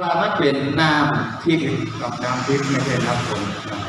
ว่ามันเป็นน้ำที่กับน้ำพริกไม่ใช่น้ำฝนนะครับ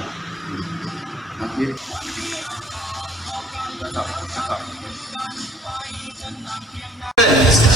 น้ำพริกนะครับนะครับ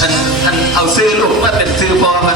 ท่านท่านเอาซื้อลูกมาเป็นซื้อพอมา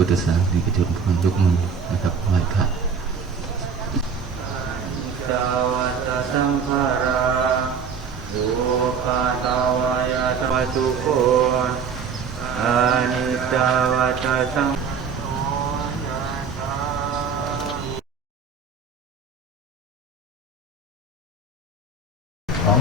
พุทธศาสนิกชนทุกคนยกมือนะครับไหว้พระสวัสสังขาราสุขาตวายาตมัสุโคอานิจาวตสัง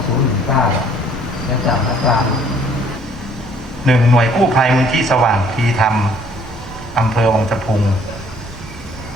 ศูนย์หนึ่งเก้าและจากอาจารย์หนึ่งหน่วยกู้ภัยมูลที่สว่างทีธรรม อำเภอวังสะพุง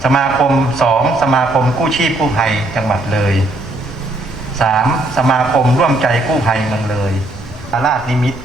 สมาคมสองสมาคมกู้ชีพกู้ภัยจังหวัดเลยสามสมาคมร่วมใจกู้ภัยเมืองเลยอาราชนิมิต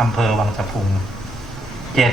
อำเภอวังสะพุงเจ็ด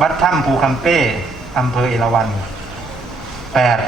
วัดถ้ำภูคำเป้อำเภอเอราวัณแปด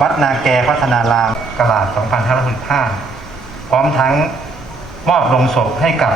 วัดนาแกพัฒนารามกลาด2565 พร้อมทั้งมอบลงศพให้กับ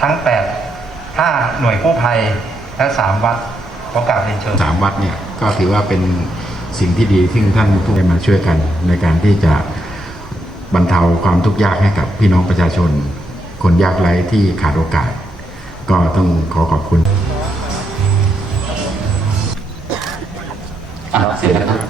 ทั้ง 8 5 หน่วยกู้ภัยและ 3 วัด ขอกราบเรียนเชิญสามวัดเนี่ยก็ถือว่าเป็นสิ่งที่ดีที่ท่านทุกได้มาช่วยกันในการที่จะบรรเทาความทุกข์ยากให้กับพี่น้องประชาชน คนยากไร้ที่ขาดโอกาส ก็ต้องขอขอบคุณอะเสร็จแล้วครับ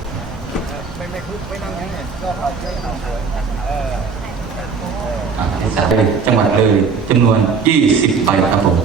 อ่าให้สาเลยจังหวัดเลยจำนวน 20ใบครับผม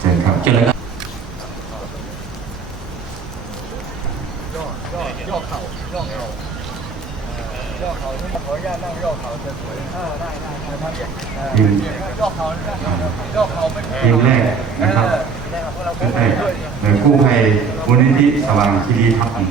เชิญครับเชิญเลยครับ ย่อเข่าย่อเข่าย่อเข่าขออนุญาตนั่งย่อเข่าจะสวยได้ได้ครับย่อเข่าย่อเข่าเป็นเพงแรกนะครับกู้ภัยกู้ภัยมูลนิธิสว่างคีรีธรร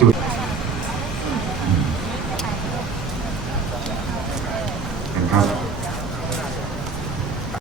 จุดนะครับ